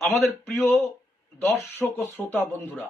আমাদের প্রিয় দর্শক ও শ্রোতা বন্ধুরা,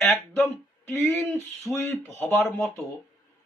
একদম ক্লিন সুইপ হবার মতো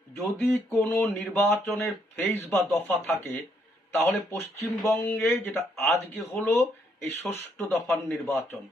যদি কোনো নির্বাচনের ফেজ বা দফা থাকে, তাহলে পশ্চিমবঙ্গে যেটা আজকে হলো এই ষষ্ঠ দফার নির্বাচন।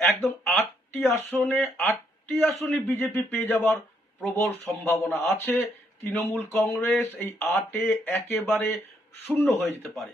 একদম আটটি আসনে আটটি আসনে বিজেপি পেয়ে যাবার প্রবল সম্ভাবনা আছে। তৃণমূল কংগ্রেস এই আটে একেবারে শূন্য হয়ে যেতে পারে।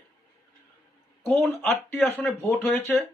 কোন আটটি আসনে ভোট হয়েছে?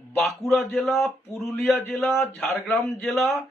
বাঁকুড়া জেলা, পুরুলিয়া জেলা, ঝাড়গ্রাম জেলা,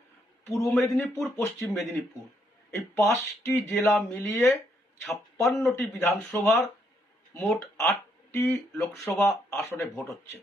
পূর্ব মেদিনীপুর, পশ্চিম মেদিনীপুর। এই পাঁচটি জেলা মিলিয়ে ছাপ্পান্নটি বিধানসভার মোট আটটি লোকসভা আসনে ভোট হচ্ছে।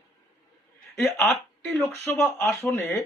এই আটটি লোকসভা আসনে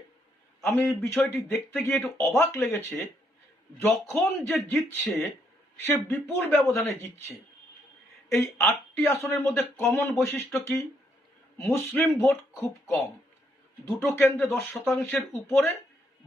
আমি বিষয়টি দেখতে গিয়ে একটু অবাক লেগেছে। যখন যে জিতছে, সে বিপুল ব্যবধানে জিতছে। এই আটটি আসনের মধ্যে কমন বৈশিষ্ট্য কি? মুসলিম ভোট খুব কম। দুটো কেন্দ্রে দশ শতাংশের উপরে,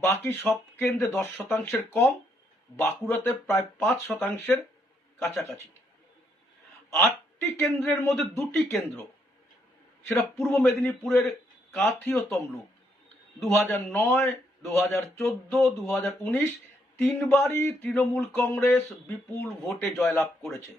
বাকি সব কেন্দ্রে দশ শতাংশের কম, বাঁকুড়াতে প্রায় পাঁচ শতাংশের কাছাকাছি। আটটি কেন্দ্রের মধ্যে দুটি কেন্দ্র, সেটা পূর্ব মেদিনীপুরের কাথি ও তমলুক দু হাজার নয় দু হাজার চোদ্দ দু হাজার উনিশ, তিনবারই তৃণমূল কংগ্রেস বিপুল ভোটে জয়লাভ করেছে।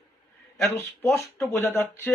এত স্পষ্ট বোঝা যাচ্ছে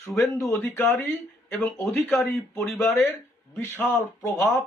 শুভেন্দু অধিকারী এবং অধিকারী পরিবারের বিশাল প্রভাব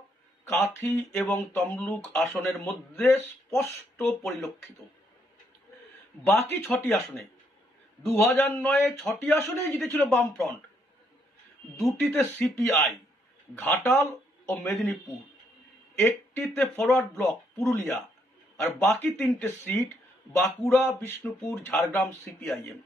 কাথি এবং তমলুক আসনের মধ্যে স্পষ্ট পরিলক্ষিত। বাকি ছটি আসনে দু হাজার নয়ে ছটি আসনে জিতেছিল বামফ্রন্ট। দুটিতে সিপিআই, ঘাটাল ও মেদিনীপুর, একটিতে ফরওয়ার্ড ব্লক পুরুলিয়া, আর বাকি তিনটে সিট বাঁকুড়া, বিষ্ণুপুর, ঝাড়গ্রাম, সিপিআইএম।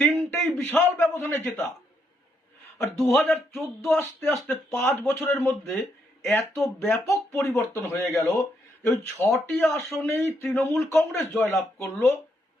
তিনটেই বিশাল ব্যবধানে জেতা। আর দু হাজার চোদ্দ আস্তে আস্তে পাঁচ বছরের মধ্যে এত ব্যাপক পরিবর্তন হয়ে গেল ওই ছটি আসনেই তৃণমূল কংগ্রেস জয়লাভ করল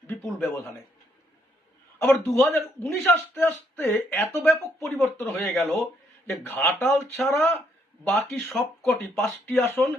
বিপুল ব্যবধানে। আবার দু আসতে আসতে এত ব্যাপক পরিবর্তন হয়ে গেল যে ঘাটাল ছাড়া বাকি সবকটি পাঁচটি আসন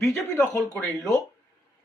বিজেপি দখল করে নিল।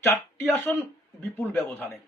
চারটি আসন বিপুল ব্যবধানে।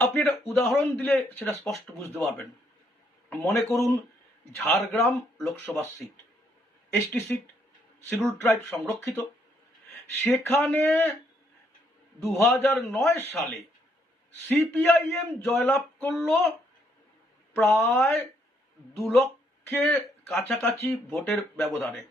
আপনি একটা উদাহরণ দিলে সেটা স্পষ্ট বুঝতে পারবেন। মনে করুন, Jhargram Lok Sabha seat, ST seat schedule tribe সংরক্ষিত। সেখানে দু সালে সিপিআইএম জয়লাভ করল প্রায় দু লক্ষের কাছাকাছি ভোটের ব্যবধানে।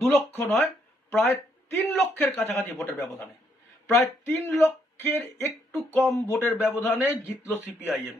দু লক্ষ নয়, প্রায় তিন লক্ষের কাছাকাছি ভোটের ব্যবধানে। প্রায় তিন লক্ষের একটু কম ভোটের ব্যবধানে জিতল সিপিআইএম।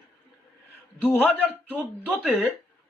দু হাজার চোদ্দোতে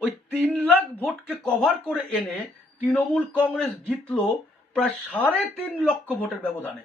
ওই তিন লাখ ভোটকে কভার করে এনে তৃণমূল কংগ্রেস জিতলো প্রায় সাড়ে তিন লক্ষ ভোটের ব্যবধানে।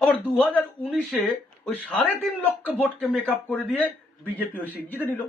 আবার দু হাজার উনিশে ওই সাড়ে তিন লক্ষ ভোটকে মেক আপ করে দিয়ে বিজেপি ওই সিট জিতে নিল।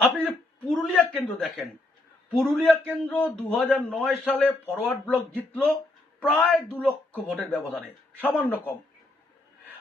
আপনি যে পুরুলিয়া কেন্দ্র দেখেন, পুরুলিয়া কেন্দ্র দু সালে ফরওয়ার্ড ব্লক জিতল প্রায় দু লক্ষ ভোটের ব্যবধানে, সামান্য কম।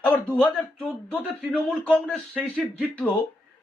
আবার দু হাজার চোদ্দতে তৃণমূল কংগ্রেস সেই সিট জিতল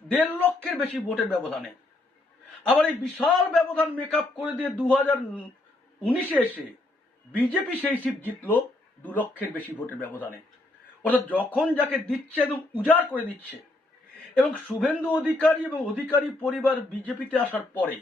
দেড় লক্ষের বেশি ভোটের ব্যবধানে। আবার এই বিশাল ব্যবধান মেক করে দিয়ে দু হাজার উনিশে এসে বিজেপি সেই সিট জিতল দু লক্ষের বেশি ভোটের ব্যবধানে। অর্থাৎ যখন যাকে দিচ্ছে একদম উজাড় করে দিচ্ছে এবং শুভেন্দু অধিকারী এবং অধিকারী পরিবার বিজেপিতে আসার পরে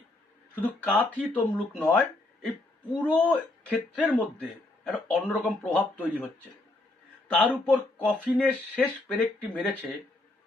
শুধু কাথি তমলুক নয়, এই পুরো ক্ষেত্রের মধ্যে একটা অন্যরকম প্রভাব তৈরি হচ্ছে। তার উপর কফিনের শেষ পেরেকটি মেরেছে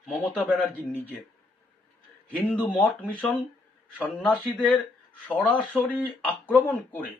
মমতা ব্যানার্জি নিজে। হিন্দু মঠ মিশন সন্ন্যাসীদের সরাসরি আক্রমণ করে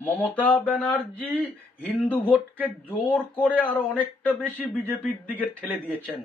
মমতা ব্যানার্জি হিন্দু ভোটকে জোর করে আরও অনেকটা বেশি বিজেপির দিকে ঠেলে দিয়েছেন।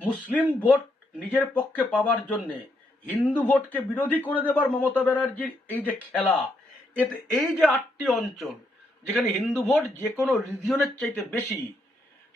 মুসলিম ভোট নিজের পক্ষে পাওয়ার জন্যে হিন্দু ভোটকে বিরোধী করে দেবার মমতা ব্যানার্জির এই যে খেলা, এতে এই যে আটটি অঞ্চল, যেখানে হিন্দু ভোট যে কোনো রিজিয়নের চাইতে বেশি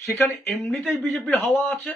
সেখানে এমনিতেই বিজেপির হাওয়া আছে।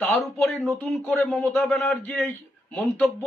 তার উপরে নতুন করে মমতা ব্যানার্জির এই মন্তব্য,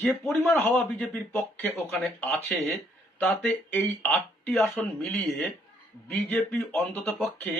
যে পরিমাণ হাওয়া বিজেপির পক্ষে ওখানে আছে, তাতে এই আটটি আসন মিলিয়ে বিজেপি অন্তত পক্ষে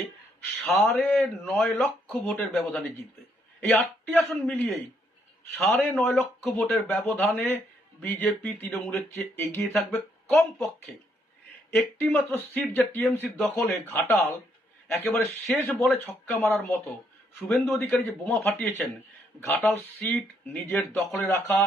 সাড়ে নয় লক্ষ ভোটের ব্যবধানে জিতবে। এই আটটি আসন মিলিয়েই সাড়ে নয় লক্ষ ভোটের ব্যবধানে বিজেপি তৃণমূলের চেয়ে এগিয়ে থাকবে কম পক্ষে একটি মাত্র সিট যা টিএমসির দখলে, ঘাটাল একেবারে শেষ বলে ছক্কা মারার মতো। শুভেন্দু অধিকারী যে বোমা ফাটিয়েছেন, ঘাটাল সিট নিজের দখলে রাখা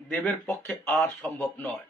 দেবের পক্ষে আর সম্ভব নয়।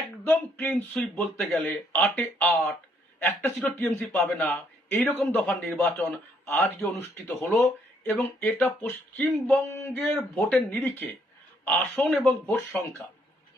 একদম ক্লিন সুইপ বলতে গেলে আটে আট, একটা সিটও টিএমসি পাবে না। এইরকম দফার নির্বাচন আজকে অনুষ্ঠিত হলো এবং এটা পশ্চিমবঙ্গের ভোটের নিরিখে আসন এবং ভোট সংখ্যা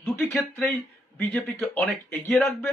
দুটি ক্ষেত্রেই বিজেপিকে অনেক এগিয়ে রাখবে।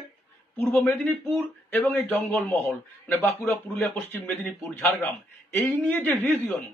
পূর্ব মেদিনীপুর এবং এই জঙ্গলমহল মানে বাঁকুড়া, পুরুলিয়া, পশ্চিম মেদিনীপুর, ঝাড়গ্রাম, এই নিয়ে যে রিজিয়ন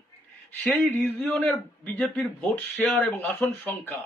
সেই রিজিয়নের বিজেপির ভোট শেয়ার এবং আসন সংখ্যা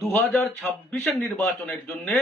দু হাজার ছাব্বিশের নির্বাচনের জন্যে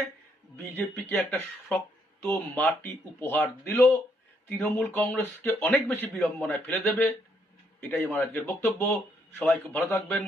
বিজেপিকে একটা শক্ত মাটি উপহার দিল। তৃণমূল কংগ্রেসকে অনেক বেশি বিড়ম্বনায় ফেলে দেবে। এটাই আমার আজকের বক্তব্য। সবাই খুব ভালো থাকবেন।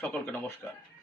সকলকে নমস্কার।